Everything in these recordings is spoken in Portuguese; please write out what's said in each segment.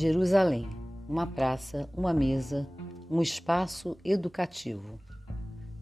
Jerusalém, uma praça, uma mesa, um espaço educativo.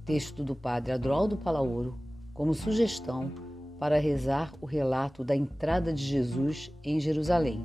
Texto do padre Adroaldo Palaoro, como sugestão para rezar o relato da entrada de Jesus em Jerusalém,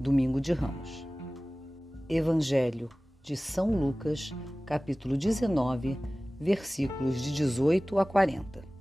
domingo de Ramos. Evangelho de São Lucas, capítulo 19, versículos de 18 a 40.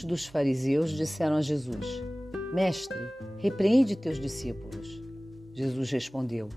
Alguns dos fariseus disseram a Jesus: Mestre, repreende teus discípulos. Jesus respondeu: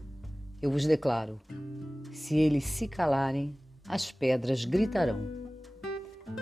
Eu vos declaro, se eles se calarem, as pedras gritarão.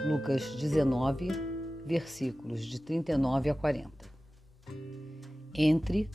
Lucas 19, versículos de 39 a 40. Entre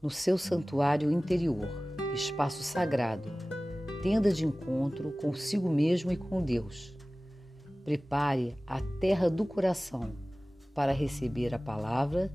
no seu santuário interior, espaço sagrado, tenda de encontro consigo mesmo e com Deus Prepare a terra do coração para receber a palavra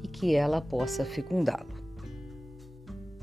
e que ela possa fecundá-lo.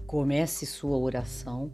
Comece sua oração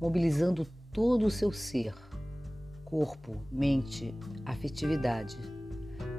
mobilizando todo o seu ser, corpo, mente, afetividade,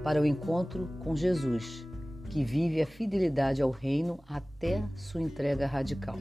para o encontro com Jesus, que vive a fidelidade ao reino até sua entrega radical.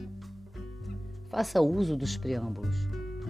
Faça uso dos preâmbulos,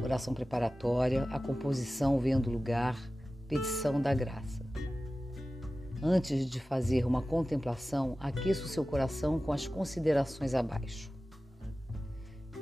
oração preparatória, a composição vendo lugar, petição da graça. Antes de fazer uma contemplação, aqueça o seu coração com as considerações abaixo.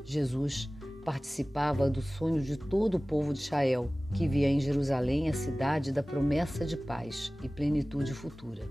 Jesus participava do sonho de todo o povo de Israel, que via em Jerusalém a cidade da promessa de paz e plenitude futura.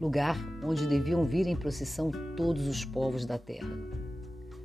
Lugar onde deviam vir em procissão todos os povos da terra.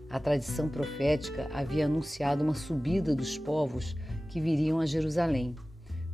A tradição profética havia anunciado uma subida dos povos que viriam a Jerusalém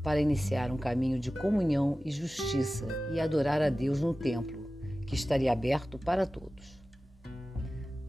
para iniciar um caminho de comunhão e justiça e adorar a Deus no templo, que estaria aberto para todos.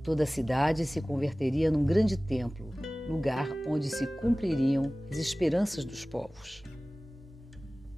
Toda a cidade se converteria num grande templo, lugar onde se cumpririam as esperanças dos povos.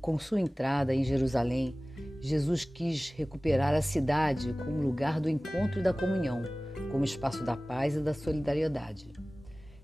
Com sua entrada em Jerusalém, Jesus quis recuperar a cidade como lugar do encontro e da comunhão, como espaço da paz e da solidariedade,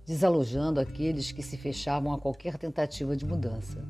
desalojando aqueles que se fechavam a qualquer tentativa de mudança.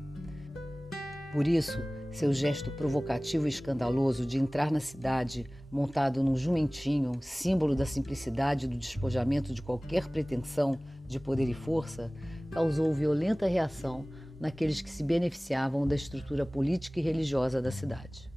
Por isso, seu gesto provocativo e escandaloso de entrar na cidade montado num jumentinho, símbolo da simplicidade e do despojamento de qualquer pretensão de poder e força, causou violenta reação naqueles que se beneficiavam da estrutura política e religiosa da cidade.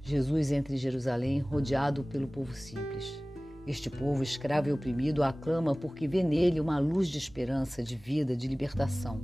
Jesus entra em Jerusalém rodeado pelo povo simples. Este povo escravo e oprimido aclama porque vê nele uma luz de esperança, de vida, de libertação.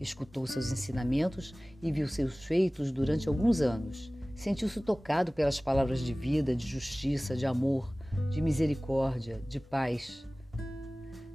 Escutou seus ensinamentos e viu seus feitos durante alguns anos. Sentiu-se tocado pelas palavras de vida, de justiça, de amor, de misericórdia, de paz.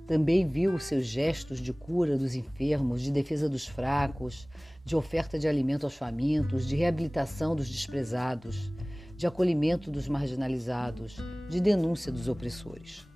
Também viu seus gestos de cura dos enfermos, de defesa dos fracos, de oferta de alimento aos famintos, de reabilitação dos desprezados, de acolhimento dos marginalizados, de denúncia dos opressores.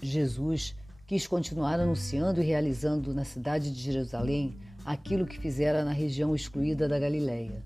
Jesus quis continuar anunciando e realizando na cidade de Jerusalém aquilo que fizera na região excluída da Galileia.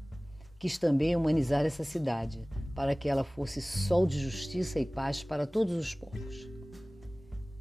Quis também humanizar essa cidade, para que ela fosse sol de justiça e paz para todos os povos.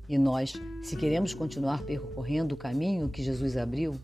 E nós, se queremos continuar percorrendo o caminho que Jesus abriu,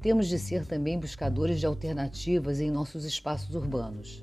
temos de ser também buscadores de alternativas em nossos espaços urbanos.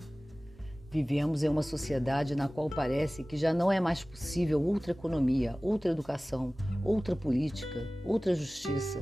Vivemos em uma sociedade na qual parece que já não é mais possível outra economia, outra educação, outra política, outra justiça.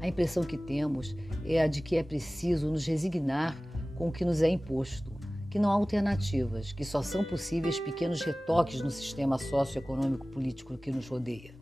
A impressão que temos é a de que é preciso nos resignar com o que nos é imposto, que não há alternativas, que só são possíveis pequenos retoques no sistema socioeconômico político que nos rodeia.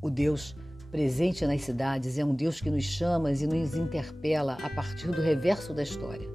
O Deus presente nas cidades é um Deus que nos chama e nos interpela a partir do reverso da história,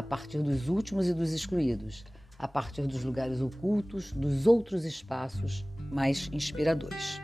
a partir dos últimos e dos excluídos, a partir dos lugares ocultos, dos outros espaços mais inspiradores.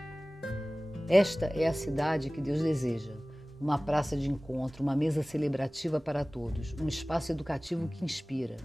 Esta é a cidade que Deus deseja. Uma praça de encontro, uma mesa celebrativa para todos, um espaço educativo que inspira.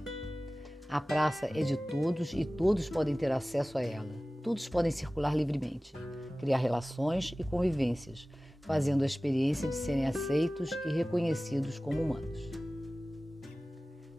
A praça é de todos e todos podem ter acesso a ela. Todos podem circular livremente, criar relações e convivências, fazendo a experiência de serem aceitos e reconhecidos como humanos.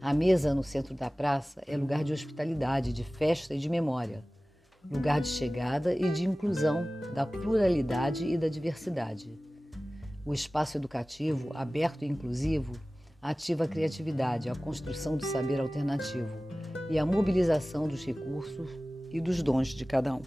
A mesa no centro da praça é lugar de hospitalidade, de festa e de memória. lugar de chegada e de inclusão da pluralidade e da diversidade. O espaço educativo, aberto e inclusivo, ativa a criatividade, a construção do saber alternativo e a mobilização dos recursos e dos dons de cada um.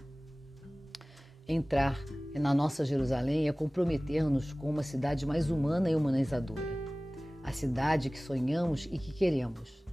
Entrar na nossa Jerusalém é comprometer-nos com uma cidade mais humana e humanizadora. A cidade que sonhamos e que queremos.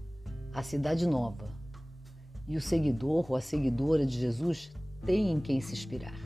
A cidade nova. E o seguidor ou a seguidora de Jesus tem em quem se inspirar.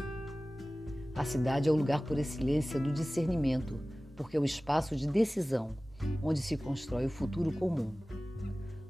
A cidade é o lugar por excelência do discernimento, porque é o espaço de decisão onde se constrói o futuro comum.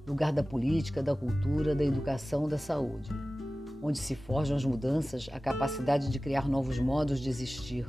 Lugar da política, da cultura, da educação, da saúde. Onde se forjam as mudanças, a capacidade de criar novos modos de existir,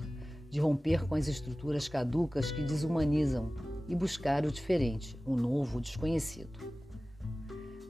de romper com as estruturas caducas que desumanizam e buscar o diferente, o novo, o desconhecido.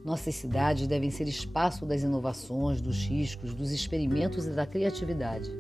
Nossas cidades devem ser espaço das inovações, dos riscos, dos experimentos e da criatividade.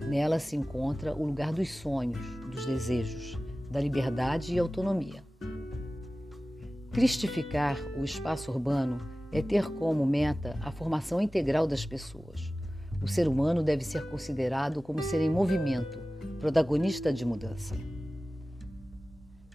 Nela se encontra o lugar dos sonhos, dos desejos, da liberdade e autonomia. Cristificar o espaço urbano é ter como meta a formação integral das pessoas. O ser humano deve ser considerado como ser em movimento, protagonista de mudança.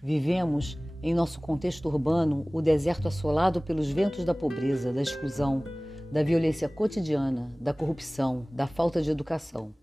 Vivemos, em nosso contexto urbano, o deserto assolado pelos ventos da pobreza, da exclusão, da violência cotidiana, da corrupção, da falta de educação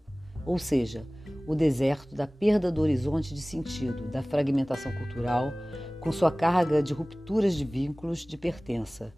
ou seja, o deserto da perda do horizonte de sentido, da fragmentação cultural, com sua carga de rupturas de vínculos de pertença,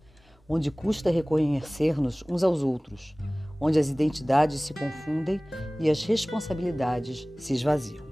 onde custa reconhecer-nos uns aos outros, onde as identidades se confundem e as responsabilidades se esvaziam.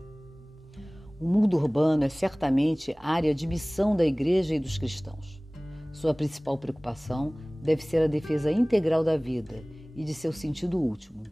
O mundo urbano é certamente área de missão da Igreja e dos cristãos. Sua principal preocupação deve ser a defesa integral da vida e de seu sentido último,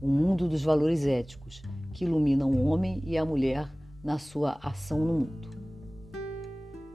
o mundo dos valores éticos que iluminam o homem e a mulher na sua ação no mundo.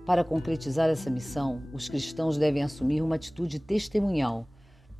Para concretizar essa missão, os cristãos devem assumir uma atitude testemunhal,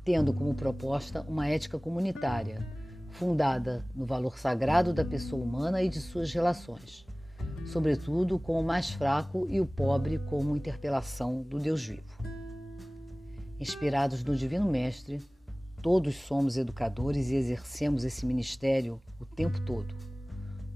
tendo como proposta uma ética comunitária, fundada no valor sagrado da pessoa humana e de suas relações, sobretudo com o mais fraco e o pobre como interpelação do Deus vivo. Inspirados no Divino Mestre, Todos somos educadores e exercemos esse ministério o tempo todo.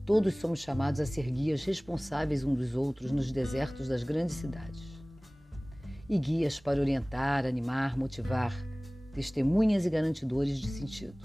Todos somos chamados a ser guias responsáveis uns dos outros nos desertos das grandes cidades. E guias para orientar, animar, motivar, testemunhas e garantidores de sentido.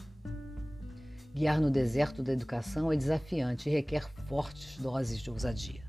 Guiar no deserto da educação é desafiante e requer fortes doses de ousadia.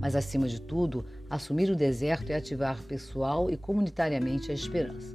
Mas, acima de tudo, assumir o deserto é ativar pessoal e comunitariamente a esperança.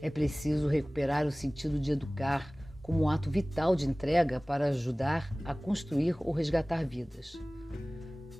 É preciso recuperar o sentido de educar como um ato vital de entrega para ajudar a construir ou resgatar vidas.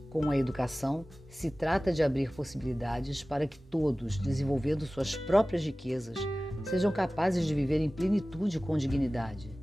Com a educação, se trata de abrir possibilidades para que todos, desenvolvendo suas próprias riquezas, sejam capazes de viver em plenitude com dignidade,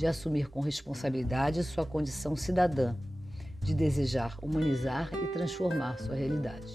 de assumir com responsabilidade sua condição cidadã, de desejar humanizar e transformar sua realidade.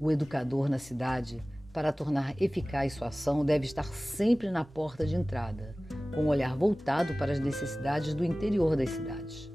O educador na cidade para tornar eficaz sua ação, deve estar sempre na porta de entrada, com o olhar voltado para as necessidades do interior das cidades.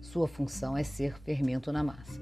Sua função é ser fermento na massa.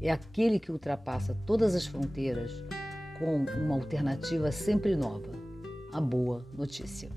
É aquele que ultrapassa todas as fronteiras com uma alternativa sempre nova, a boa notícia.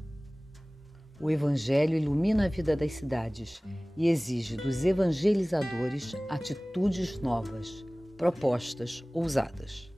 O Evangelho ilumina a vida das cidades e exige dos evangelizadores atitudes novas, propostas ousadas.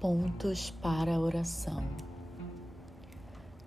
Pontos para a oração.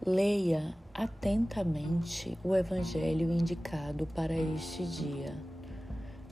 Leia atentamente o evangelho indicado para este dia.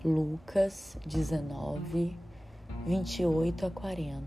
Lucas 19, 28 a 40.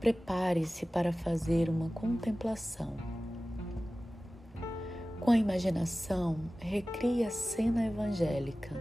Prepare-se para fazer uma contemplação com a imaginação, recria a cena evangélica,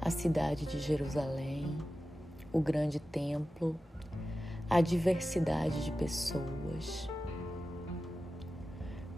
a cidade de Jerusalém, o grande templo, a diversidade de pessoas.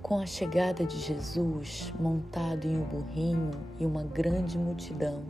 Com a chegada de Jesus montado em um burrinho e uma grande multidão,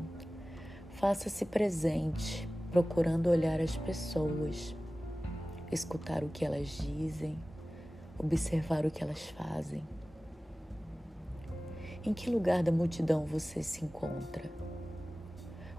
faça-se presente, procurando olhar as pessoas, escutar o que elas dizem, observar o que elas fazem Em que lugar da multidão você se encontra?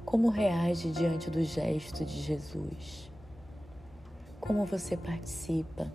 Como reage diante do gesto de Jesus? Como você participa?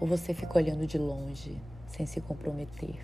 Ou você fica olhando de longe, sem se comprometer?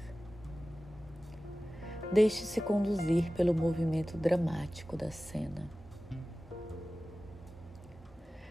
Deixe-se conduzir pelo movimento dramático da cena.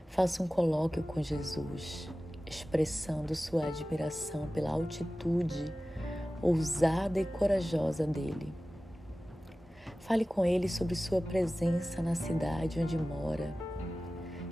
Faça um colóquio com Jesus, expressando sua admiração pela altitude ousada e corajosa dele. Fale com ele sobre sua presença na cidade onde mora,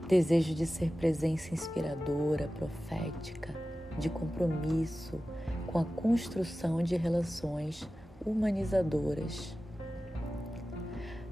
desejo de ser presença inspiradora, profética, de compromisso com a construção de relações humanizadoras.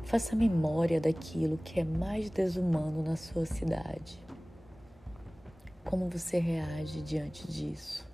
Faça memória daquilo que é mais desumano na sua cidade. Como você reage diante disso?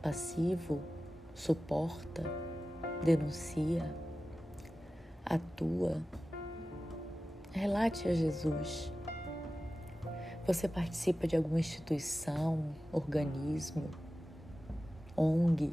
Passivo? Suporta? Denuncia? Atua? Relate a Jesus. Você participa de alguma instituição, organismo, ONG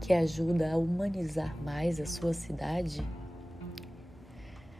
que ajuda a humanizar mais a sua cidade?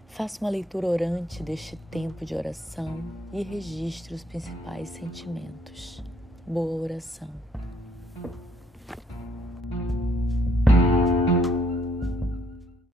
Faça uma leitura orante deste tempo de oração e registre os principais sentimentos. Boa oração.